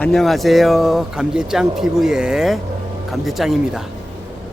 안녕하세요. 감제짱 TV의 감제짱입니다.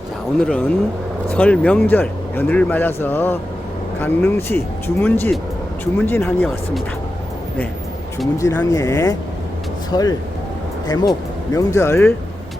자, 오늘은 설 명절 연휴를 맞아서 강릉시 주문진 주문진 항에 왔습니다. 네, 주문진 항에 설 대목 명절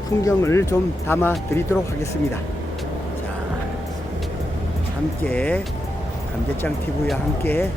풍경을 좀 담아 드리도록 하겠습니다. 자, 함께 감제짱 TV와 함께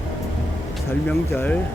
설 명절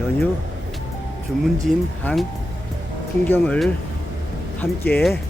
연휴 주문진 항 풍경을 함께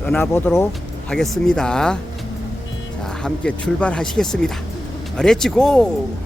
떠나보도록 하겠습니다. 자, 함께 출발하시겠습니다. 렛츠고!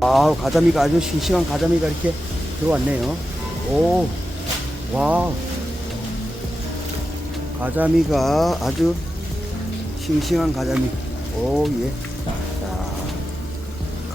아, 가자미가 아주 싱싱한 가자미가 이렇게 들어왔네요. 오, 와우. 가자미가 아주 싱싱한 가자미. 오, 예. 자,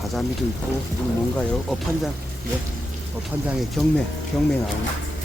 가자미도 있고, 이건 뭔가요? 어판장. 예. 어 판장에 경매, 경매 나온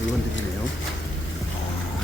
물건들이네요. 아.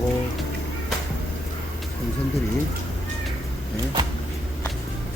오, 생선들이. 네.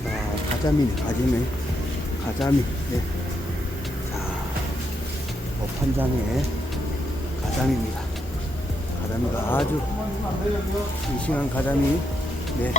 자, 가자미네, 가자미. 가자미. 네. 자, 어판장에 가자미입니다. 가자미가 아주 싱싱한 가자미. 네.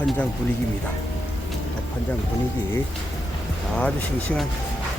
어판장 분위기입니다. 어판장 분위기 아주 싱싱한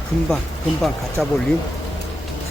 금방 금방 갖다 볼린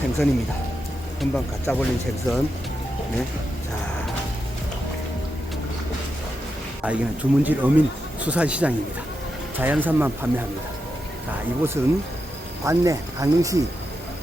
생선입니다. 금방 갖다 볼린 생선. 네. 자, 아 이거는 주문진 어민 수산시장입니다. 자연산만 판매합니다. 자, 이곳은 관내 강릉시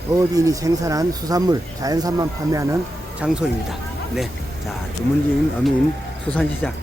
어린이 생산한 수산물 자연산만 판매하는 장소입니다. 네. 자, 주문진 어민 수산시장.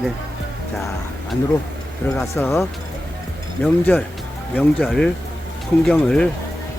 네. 자, 안으로 들어가서 명절, 명절 풍경을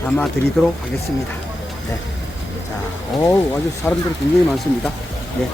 담아 드리도록 하겠습니다. 네. 자, 어우, 아주 사람들이 굉장히 많습니다. 네.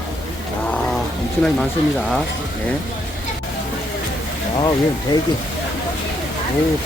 아, 엄청나게 많습니다. 네. 아, 왜 대게. 오.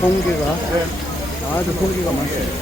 공개가, 네. 아주 공개가 많습니다.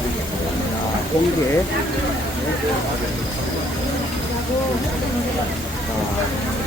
자, 공개.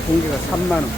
공기가 3만 원,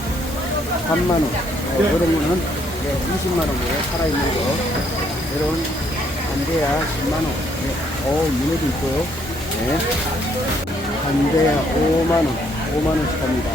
3만 원, 어, 이런 거는 20만원으로 살아 있는 거, 이런 반대야 10만 원, 네. 어, 문어도 있고요. 네. 반대야 5만 원, 5만 원씩 합니다.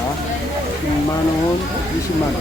10만 원, 20만 원.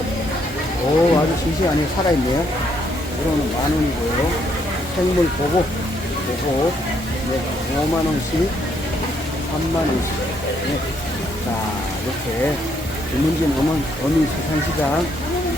오, 아주 싱싱하네. 살아 있네요. 이거는 만 원이고요. 생물 보고, 보고, 네, 5만 원씩, 3만 원씩. 네. 자, 이렇게 주문진 어민, 어민 수산시장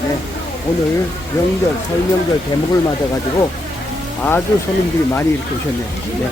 네, 오늘 명절, 설명절 대목을 맞아가지고 아주 손님들이 많이 이렇게 오셨네요. 네.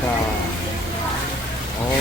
자, 어,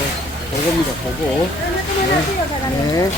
보고입니다, 보고. 네. 네.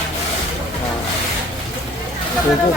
자, 보고.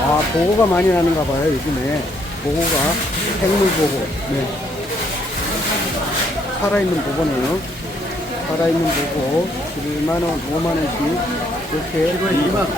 아, 보고가 많이 나는가 봐요, 요즘에. 보고가 생물 보고. 네. 살아있는 보고네요. 살아있는 보고 7만원, 5만원씩 이렇게 키로에 2만 원.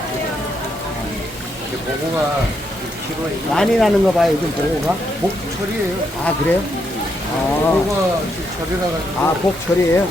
이게 보고가 키로에 2만 많이 나는 거 봐요 요즘 보고가? 목철이에요. 아 그래요? 아, 보고가 지금 철이라 가지고. 아 복철이에요?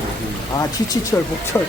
아 지치철 복철.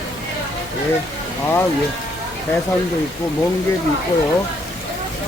예 아 예. 해산도 있고 멍게도 있고요.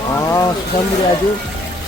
아 수산물이 아주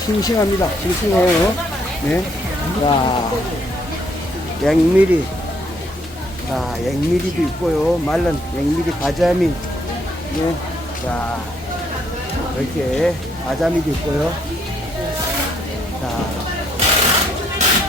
싱싱합니다. 싱싱해요. 네 자 양미리 자, 앵미리도 있고요. 말른 앵미리 가자미. 네. 자, 이렇게 가자미도 있고요. 자,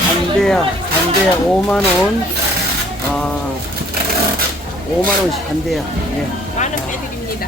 한대야, 한대야 5만원. 아, 5만원씩 한대야. 네. 만원 빼드립니다.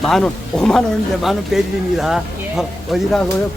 만원, 5만원인데 만원 빼드립니다. 어, 어디라고요?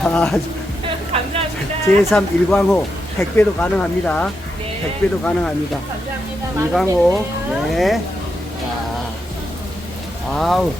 아, 감사합니다. 제3 일광호 택배도 가능합니다. 네. 택배도 가능합니다. 감사합니다. 일광호, 네. 자, 아우,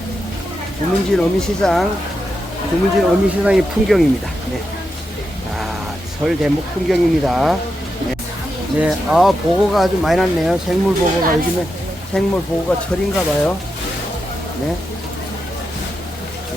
주문진 어민시장, 주문진 어민시장의 풍경입니다. 네. 자, 설 대목 풍경입니다. 네. 네, 아, 보고가 아주 많이 났네요. 생물 보고가 요즘에 생물 보고가 철인가 봐요. 네.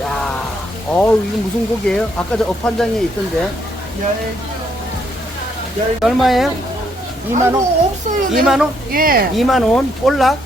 야, 어우, 이거 무슨 고기예요? 아까 저 업판장에 있던데. 열, 열, 얼마예요? 2만 원? 없어요. 2만 원? 예. 2만 원? 볼락?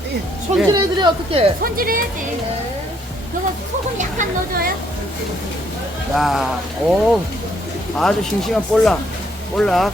손질해드려 어떻게? 손질해야지. 그거 소금 약간 넣어줘요. 자, 오, 아주 싱싱한 볼락, 볼락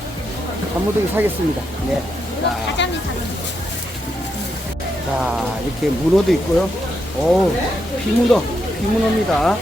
한 무더기 사겠습니다. 네. 이거 가자미 사는 거. 자, 이렇게 문어도 있고요. 오, 피문어, 피문어입니다.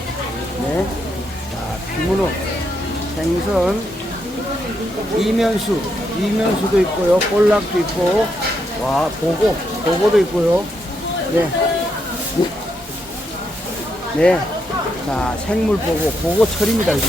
네. 자, 피문어, 생선, 이면수, 이면수도 있고요. 볼락도 있고, 와, 보고, 보고도 있고요. 네. 네. 자, 생물 보고, 보고철입니다, 이거.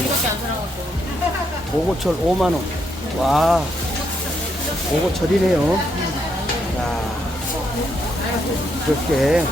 보고철 5만원. 와, 보고철이네요. 자, 그렇게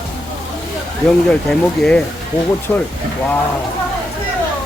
명절 대목에 보고철 와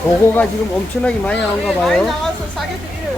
보고가 지금 엄청나게 많이 나온가 봐요 나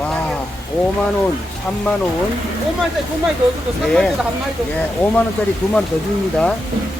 와 5만원 3만원 5만원짜리 두 마리 더 주고 예, 3만원짜리 한 마리 더 주고. 예 5만원짜리 두 마리 더 줍니다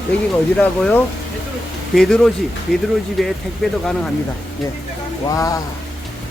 여기가 어디라고요? 베드로집 베드로집에 택배도 가능합니다 예. 와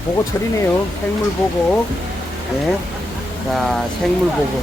보고철이네요 생물 보고 네. 자 생물 보고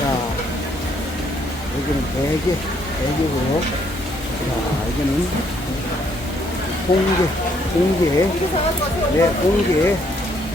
자 여기는 대게, 대게고요. 자, 여기는 공게, 공게. 네, 공게.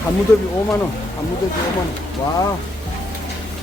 한무더비 5만원, 한무더비 5만원. 와,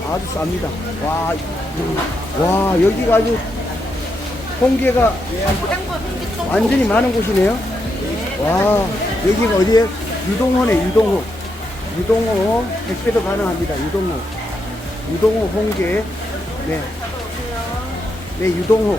아주 쌉니다. 와, 음, 와, 여기가 아주 공게가 완전히 많은 곳이네요. 와, 여기가 어디에? 유동호네, 유동호. 유동호, 택배도 가능합니다. 유동호. 유동호 홍게. 네. 네, 유동호.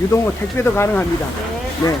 유동호 택배도 가능합니다. 네.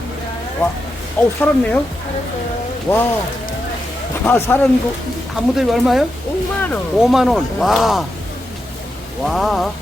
와, 어우, 살았네요? 와. 와, 살은 거, 한 무더기 얼마요? 5만 원. 5만 원. 와. 와.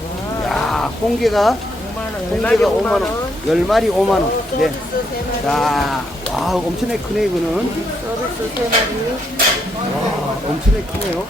야, 홍게가, 5만 원. 홍게가 5만 원. 10마리 5만 원. 네. 자, 와, 엄청나게 크네, 이거는. 서비스 세 마리. 와, 엄청나게 크네요.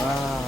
와.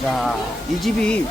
자, 이 집이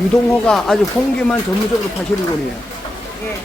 유동호가 아주 홍게만 전문적으로 파시는 곳이에요.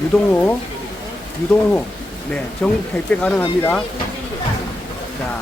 유동호, 유동호. 네, 전국 택배 가능합니다.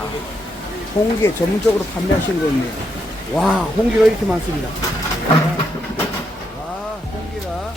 자, 홍게 전문적으로 판매하시는 곳이네요. 와, 홍게가 이렇게 많습니다. 와, 홍게가,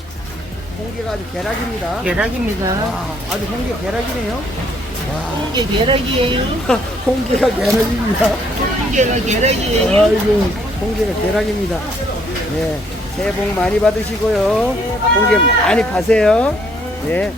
홍게가 아주 계락입니다. 계락입니다. 와, 아주 홍게 계락이네요. 이게 계락이에요. 홍게가 계락입니다. 이게가 계락이에요. 아이고, 홍게가 대락입니다. 네, 새해 복 많이 받으시고요. 홍게 많이 파세요. 네.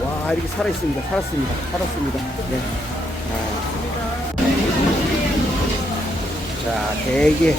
와, 이렇게 살아있습니다. 살았습니다. 살았습니다. 네. 자, 대게,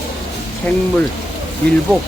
생물, 일복,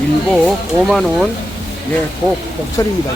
일복 5만원. 네, 복, 복철입니다.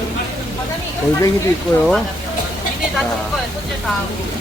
골뱅이도 있고요. 자,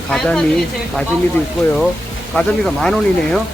가자미, 가자미도 있고요. 가자미가 만 원이네요.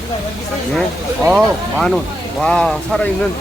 네, 어, 만 원. 와, 살아있는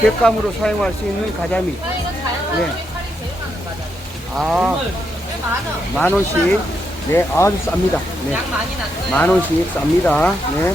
객감으로 사용할 수 있는 가자미. 네. 아, 만 원씩. 네, 아주 쌉니다. 네. 만 원씩 쌉니다. 네.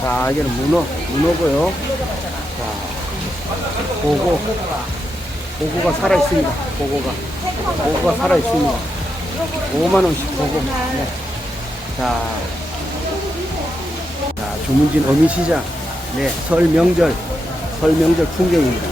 자, 이게는 문어, 문어고요. 자, 보고, 보고가 살아있습니다. 보고가. 보고가 살아있습니다. 5만원씩 보고. 네. 자, 자, 조문진 어민시장. 네, 설 명절, 설 명절 풍경입니다.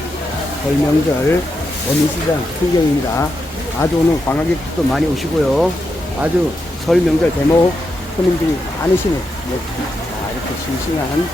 설 명절 어민시장 풍경입니다. 아주 오늘 관광객도 많이 오시고요. 아주 설 명절 대목 손님들이 많으시네요. 네. 자, 이렇게 싱싱한,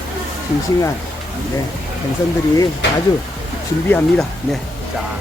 싱싱한, 네, 생선들이 아주 준비합니다. 네. 자,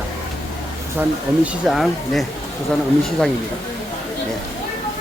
부산 어민시장, 네, 부산 어민시장입니다. 네.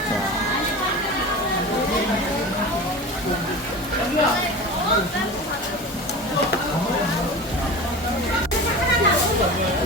자.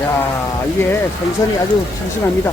야, 이게 생선이 아주 싱싱합니다.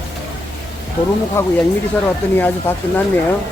도루묵하고 양미리 사러 왔더니 아주 다 끝났네요.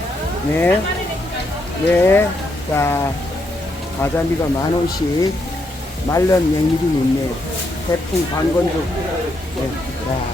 네. 네. 자, 가자미가 만 원씩, 말른 양미리 있네. 태풍 반건조. 네. 자.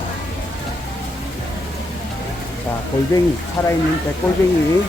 자, 골뱅이, 살아있는 백골뱅이.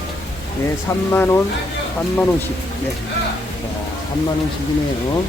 네, 3만원, 3만원씩. 네. 자, 3만원씩이네요.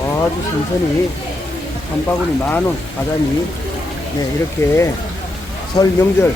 아주 신선히 한 바구니 만 원, 가자미. 네, 이렇게 설 명절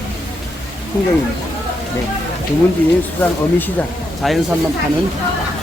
풍경입니다. 네, 주문진 수산 어미시장 자연산만 파는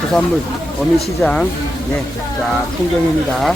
부산물 어민시장 네, 자 풍경입니다.